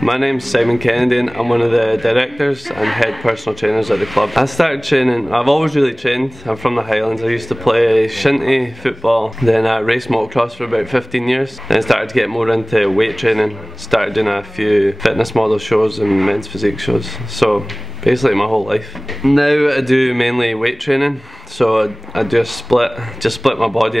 My name's Simon Kennedy and I'm one of the directors and head personal trainers at the club. I started training, I've always really trained, I'm from the Highlands, I used to play shinty, football, then I raced motocross for about 15 years, then started to get more into weight training, started doing a few fitness model shows and men's physique shows, so basically my whole life. Now I do mainly weight training, so I, do a split, just split my body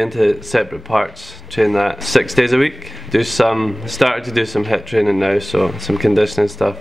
into separate parts, train that six days a week. Do some, started to do some HIIT training now, so some conditioning stuff,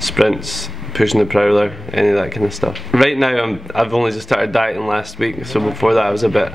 sprints, pushing the prowler, any of that kind of stuff. Right now I'm, I've only just started dieting last week, so before that I was a bit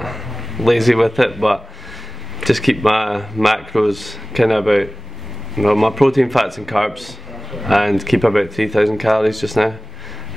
lazy with it, but just keep my macros kind of about, well, my protein, fats and carbs, and keep about 3,000 calories just now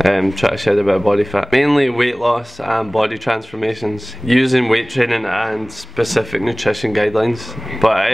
um, try to shed a bit of body fat. Mainly weight loss and body transformations using weight training and specific nutrition guidelines but I,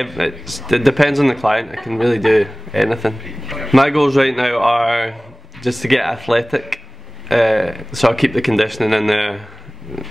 it depends on the client, I can really do anything. My goals right now are just to get athletic uh, so I'll keep the conditioning in there,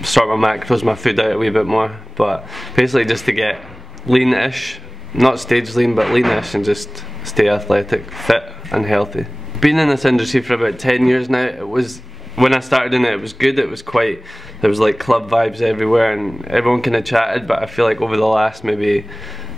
sort my macros, my food out a wee bit more but basically just to get lean-ish, not stage lean but lean-ish and just stay athletic, fit and healthy been in this industry for about 10 years now. It was when I started in it, it was good. It was quite, there was like club vibes everywhere and everyone kind of chatted. But I feel like over the last maybe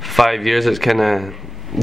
five years, it's kind of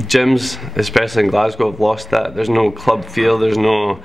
gyms, especially in Glasgow, have lost that. There's no club feel. There's no.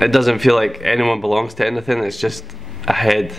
It doesn't feel like anyone belongs to anything. It's just a head,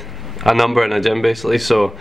a number in a gym basically. So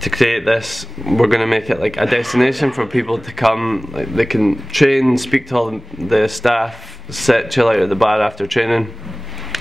to create this, we're going to make it like a destination for people to come. Like they can train, speak to all the staff sit, chill out at the bar after training,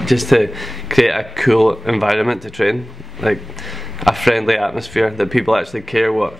just to create a cool environment to train, like a friendly atmosphere that people actually care what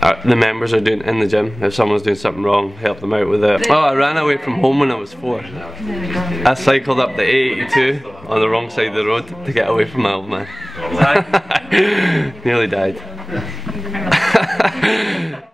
uh, the members are doing in the gym. If someone's doing something wrong, help them out with it. Oh, I ran away from home when I was four. I cycled up the A82 on the wrong side of the road to get away from my old man. Nearly died.